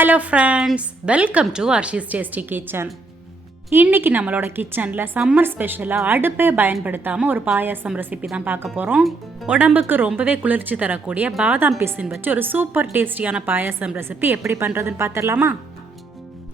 Hello friends welcome to Arshi's tasty kitchen இன்னைக்கு நம்மளோட கிச்சனில் சம்மர் ஸ்பெஷலாக அடுப்பே பயன்படுத்தாமல் ஒரு பாயாசம் ரெசிபி தான் பார்க்க போகிறோம் உடம்புக்கு ரொம்பவே குளிர்ச்சி தரக்கூடிய பாதாம் பிசின் வச்சு ஒரு சூப்பர் டேஸ்டியான பாயாசம் ரெசிபி எப்படி பண்ணுறதுன்னு பார்த்துடலாமா?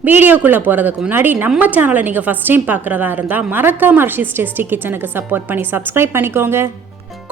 வீடியோக்குள்ளே போகிறதுக்கு முன்னாடி நம்ம சேனலை நீங்கள் ஃபஸ்ட் டைம் பார்க்குறதா இருந்தால் மறக்காம அர்ஷிஸ் டேஸ்டி கிச்சனுக்கு சப்போர்ட் பண்ணி சப்ஸ்கிரைப் பண்ணிக்கோங்க.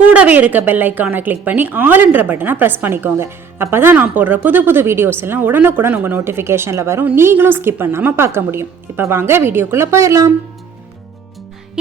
கூடவே இருக்க பெல் ஐக்கானை கிளிக் பண்ணி ஆல்ன்ற பட்டனை ப்ரெஸ் பண்ணிக்கோங்க. அப்போ தான் நான் போடுற புது புது வீடியோஸ் எல்லாம் உடனுக்குடன் உங்கள் நோட்டிஃபிகேஷனில் வரும். நீங்களும் ஸ்கிப் பண்ணாமல் பார்க்க முடியும். இப்போ வாங்க வீடியோக்குள்ளே போயிடலாம்.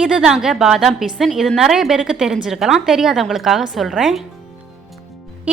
இதுதாங்க பாதாம் பிசன். இது நிறைய பேருக்கு தெரிஞ்சிருக்கலாம். தெரியாதவங்களுக்காக சொல்கிறேன்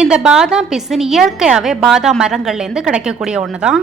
இந்த பாதாம் பிசின் இயற்கையாகவே பாதாம் மரங்கள்லேருந்து கிடைக்கக்கூடிய ஒன்று தான்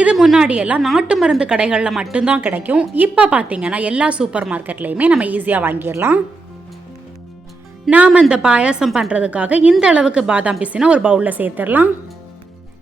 இது முன்னாடியெல்லாம் நாட்டு மருந்து கடைகளில் மட்டும்தான் கிடைக்கும். இப்போ பார்த்தீங்கன்னா எல்லா சூப்பர் மார்க்கெட்லேயுமே நம்ம ஈஸியாக வாங்கிடலாம். நாம் இந்த பாயாசம் பண்ணுறதுக்காக இந்த அளவுக்கு பாதாம் பிசினை ஒரு பவுலில் சேர்த்துடலாம்.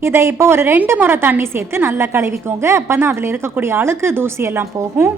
இதை இப்போ ஒரு ரெண்டு முறை தண்ணி சேர்த்து நல்லா கழுவிக்கோங்க. அப்போ தான் அதில் இருக்கக்கூடிய அழுக்கு தூசி எல்லாம் போகும்.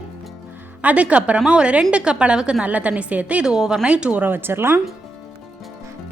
அதுக்கப்புறமா ஒரு ரெண்டு கப் அளவுக்கு நல்ல தண்ணி சேர்த்து இது ஓவர் நைட் ஊற வச்சிடலாம்.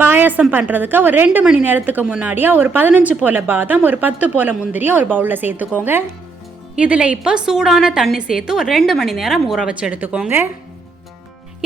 பாயாசம் பண்ணுறதுக்கு ஒரு ரெண்டு மணி நேரத்துக்கு முன்னாடியே ஒரு பதினஞ்சு போல பாதாம் ஒரு பத்து போல முந்திரியை ஒரு பவுலில் சேர்த்துக்கோங்க. இதில் இப்போ சூடான தண்ணி சேர்த்து ஒரு ரெண்டு மணி நேரம் ஊற வச்சு எடுத்துக்கோங்க.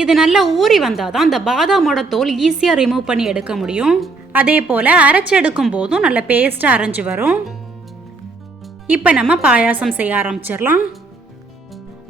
இது நல்லா ஊறி வந்தால் தான் அந்த பாதாமோட தோல் ஈஸியாக ரிமூவ் பண்ணி எடுக்க முடியும். அதே போல் அரைச்சி எடுக்கும் போதும் நல்ல பேஸ்ட்டாக அரைஞ்சு வரும். இப்போ நம்ம பாயாசம் செய்ய ஆரம்பிச்சிடலாம்.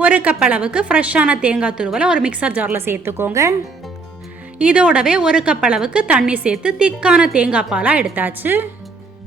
ஒரு கப் அளவுக்கு ஃப்ரெஷ்ஷான தேங்காய் துருவலை ஒரு மிக்சர் ஜாரில் சேர்த்துக்கோங்க. இதோடவே ஒரு கப் அளவுக்கு தண்ணி சேர்த்து திக்கான தேங்காய் பாலாக எடுத்தாச்சு.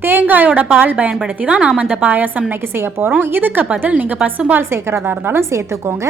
தேங்காயோட பால் பயன்படுத்தி தான் நாம் அந்த பாயாசம் இன்னைக்கு செய்ய போகிறோம் இதுக்கு பதில் நீங்கள் பசும்பால் சேர்க்குறதா இருந்தாலும் சேர்த்துக்கோங்க.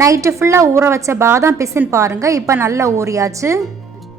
நைட்டு ஃபுல்லாக ஊற வச்ச பாதாம் பிசின் பாருங்கள் இப்போ நல்லா ஊறியாச்சு.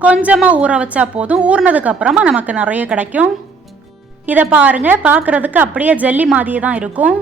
கொஞ்சமாக ஊற வச்சா போதும். ஊறினதுக்கு அப்புறமா நமக்கு நிறைய கிடைக்கும். இதை பாருங்க. பார்க்குறதுக்கு அப்படியே ஜல்லி மாதிரியே தான் இருக்கும்.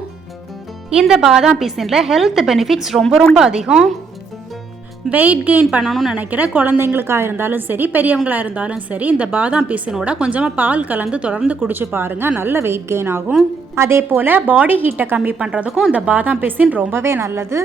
இந்த பாதாம் பிசினில் ஹெல்த் பெனிஃபிட்ஸ் ரொம்ப ரொம்ப அதிகம். வெயிட் கெயின் பண்ணணும்னு நினைக்கிற குழந்தைங்களுக்காக இருந்தாலும் சரி பெரியவங்களாக இருந்தாலும் சரி இந்த பாதாம் பீசினோட கொஞ்சமாக பால் கலந்து தொடர்ந்து குடிச்சு பாருங்கள் நல்ல வெயிட் கெயின் ஆகும். அதே போல் பாடி ஹீட்டை கம்மி பண்ணுறதுக்கும் இந்த பாதாம் பீசின் ரொம்பவே நல்லது.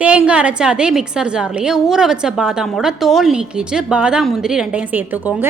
தேங்காய் அரைச்ச அதே மிக்சர் ஜார்லேயே ஊற வச்ச பாதாமோட தோல் நீக்கிச்சு பாதாம் முந்திரி ரெண்டையும் சேர்த்துக்கோங்க.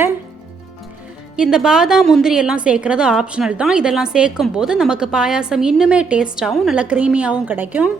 இந்த பாதாம் முந்திரி எல்லாம் சேர்க்குறது ஆப்ஷனல் தான். இதெல்லாம் சேர்க்கும் போது நமக்கு பாயாசம் இன்னுமே டேஸ்ட்டாகவும் நல்ல க்ரீமியாகவும் கிடைக்கும்.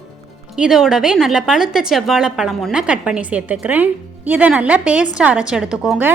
இதோடவே நல்ல பழுத்த செவ்வாழை பழம் ஒன்று கட் பண்ணி சேர்த்துக்கிறேன். இதை நல்லா பேஸ்ட்டாக அரைச்சி எடுத்துக்கோங்க.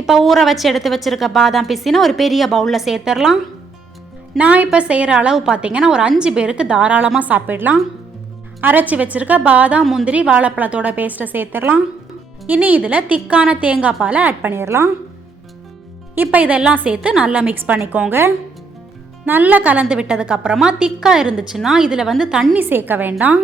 இப்போ ஊற வச்சு எடுத்து வச்சுருக்க பாதாம் பிசினை ஒரு பெரிய பவுலில் சேர்த்துடலாம். நான் இப்போ செய்கிற அளவு பார்த்தீங்கன்னா ஒரு அஞ்சு பேருக்கு தாராளமாக சாப்பிடலாம். அரைச்சி வச்சிருக்க பாதாம் முந்திரி வாழைப்பழத்தோட பேஸ்ட்டை சேர்த்துடலாம். இனி இதில் திக்கான தேங்காய் பாலை ஆட் பண்ணிடலாம். இப்போ இதெல்லாம் சேர்த்து நல்லா மிக்ஸ் பண்ணிக்கோங்க. நல்லா கலந்து விட்டதுக்கப்புறமா திக்காக இருந்துச்சுன்னா இதில் வந்து தண்ணி சேர்க்க வேண்டாம்.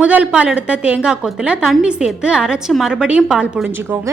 முதல் பால் எடுத்த தேங்காய் கொத்தில் தண்ணி சேர்த்து அரைச்சி மறுபடியும் பால் புழிஞ்சிக்கோங்க.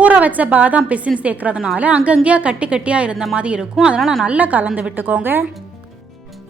ஊற வச்ச பாதாம் பிசின் சேர்க்கறதுனால அங்கங்கேயா கட்டி கட்டியாக இருந்த மாதிரி இருக்கும். அதனால் நல்லா கலந்து விட்டுக்கோங்க.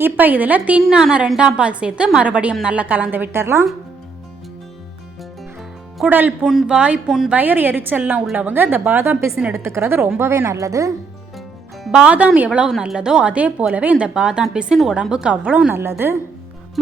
இப்போ இதில் தின்னான ரெண்டாம் பால் சேர்த்து மறுபடியும் நல்லா கலந்து விட்டுறலாம். குடல் புண் வாய் புண் வயிறு எரிச்சல்லாம் உள்ளவங்க இந்த பாதாம் பிசின் எடுத்துக்கிறது ரொம்பவே நல்லது. பாதாம் எவ்வளவு நல்லதோ அதே போலவே இந்த பாதாம் பிசின் உடம்புக்கு அவ்வளோ நல்லது.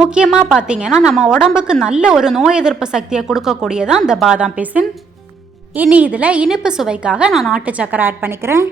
முக்கியமாக பார்த்தீங்கன்னா நம்ம உடம்புக்கு நல்ல ஒரு நோய் எதிர்ப்பு சக்தியை கொடுக்கக்கூடியதான் இந்த பாதாம் பிசின். இனி இதில் இனிப்பு சுவைக்காக நான் நாட்டு சக்கரை ஆட் பண்ணிக்கிறேன்.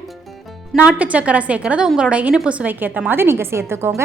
நாட்டு சக்கரை சேர்க்குறது உங்களோட இனிப்பு சுவைக்கு ஏற்ற மாதிரி நீங்கள் சேர்த்துக்கோங்க.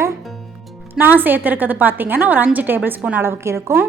நான் சேர்த்துருக்கிறது பார்த்தீங்கன்னா ஒரு அஞ்சு டேபிள் ஸ்பூன் அளவுக்கு இருக்கும்.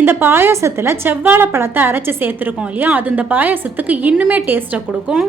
இந்த பாயாசத்தில் செவ்வாழை பழத்தை அரைச்சி சேர்த்துருக்கோம் இல்லையா? அது இந்த பாயாசத்துக்கு இன்னுமே டேஸ்ட்டை கொடுக்கும்.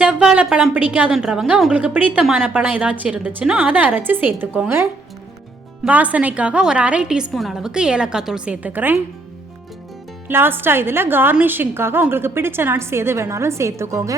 செவ்வாழை பழம் பிடிக்காதுன்றவங்க உங்களுக்கு பிடித்தமான பழம் ஏதாச்சும் இருந்துச்சுன்னா அதை அரைச்சி சேர்த்துக்கோங்க. வாசனைக்காக ஒரு அரை டீஸ்பூன் அளவுக்கு ஏலக்காய் தூள் சேர்த்துக்கிறேன். லாஸ்ட்டாக இதில் கார்னிஷிங்க்காக உங்களுக்கு பிடிச்ச நட்ஸ் எது வேணாலும் சேர்த்துக்கோங்க.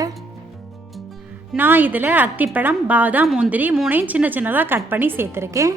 நான் இதில் அத்திப்பழம் பாதாம் முந்திரி மூணையும் சின்ன சின்னதாக கட் பண்ணி சேர்த்துருக்கேன்.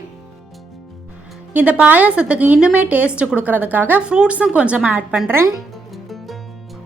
இந்த பாயாசத்துக்கு இன்னுமே டேஸ்ட் கொடுக்கறதுக்காக ஃப்ரூட்ஸும் கொஞ்சமாக ஆட் பண்ணுறேன்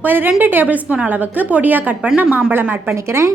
ஒரு ரெண்டு டேபிள் ஸ்பூன் அளவுக்கு பொடியாக கட் பண்ண மாம்பழம் ஆட் பண்ணிக்கிறேன்.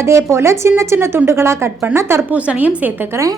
அதே போல் சின்ன சின்ன துண்டுகளாக கட் பண்ண தர்பூசணியும் சேர்த்துக்கிறேன்.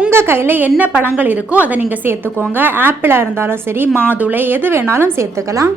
உங்கள் கையில் என்ன பழங்கள் இருக்கோ அதை நீங்கள் சேர்த்துக்கோங்க. ஆப்பிளாக இருந்தாலும் சரி மாதுளை எது வேணாலும் சேர்த்துக்கலாம்.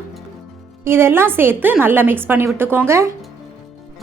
இதெல்லாம் சேர்த்து நல்லா மிக்ஸ் பண்ணி விட்டுக்கோங்க.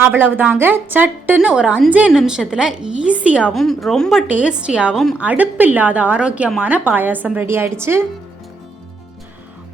அவ்வளவுதாங்க. சட்டுன்னு ஒரு அஞ்சே நிமிஷத்தில் ஈஸியாகவும் ரொம்ப டேஸ்டியாகவும் அடுப்பில்லாத ஆரோக்கியமான பாயாசம் ரெடி ஆயிடுச்சு.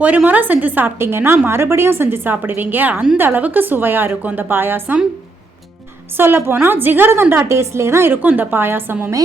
ஒரு முறை செஞ்சு சாப்பிட்டீங்கன்னா மறுபடியும் செஞ்சு சாப்பிடுவீங்க. அந்த அளவுக்கு சுவையாக இருக்கும் இந்த பாயாசம். சொல்லப்போனால் ஜிகரதண்டா டேஸ்ட்லேயே தான் இருக்கும் இந்த பாயாசமுமே.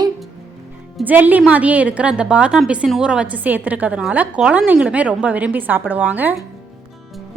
ஜெல்லி மாதிரியே இருக்கிற அந்த பாதாம் பிசின் ஊற வச்சு சேர்த்துருக்கிறதுனால குழந்தைங்களுமே ரொம்ப விரும்பி சாப்பிடுவாங்க.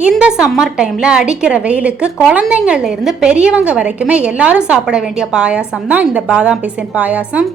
இந்த சம்மர் டைமில் அடிக்கிற வெயிலுக்கு குழந்தைங்கள்லேருந்து பெரியவங்க வரைக்குமே எல்லாரும் சாப்பிட வேண்டிய பாயாசம் தான் இந்த பாதாம் பிசின் பாயாசம்.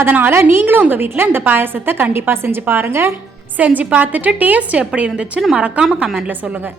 அதனால் நீங்களும் உங்கள் வீட்டில் இந்த பாயாசத்தை கண்டிப்பாக செஞ்சு பாருங்கள் செஞ்சு பார்த்துட்டு டேஸ்ட் எப்படி இருந்துச்சுன்னு மறக்காமல் கமெண்டில் சொல்லுங்கள்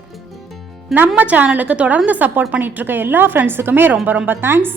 நம்ம சேனலுக்கு தொடர்ந்து சப்போர்ட் பண்ணிகிட்ருக்க இருக்க எல்லா ஃப்ரெண்ட்ஸுக்குமே ரொம்ப ரொம்ப தேங்க்ஸ்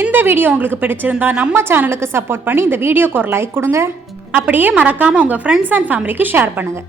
இந்த வீடியோ உங்களுக்கு பிடிச்சிருந்தா நம்ம சேனலுக்கு சப்போர்ட் பண்ணி இந்த வீடியோக்கு ஒரு லைக் கொடுங்க. அப்படியே மறக்காமல் உங்கள் ஃப்ரெண்ட்ஸ் அண்ட் ஃபேமிலிக்கு ஷேர் பண்ணுங்கள்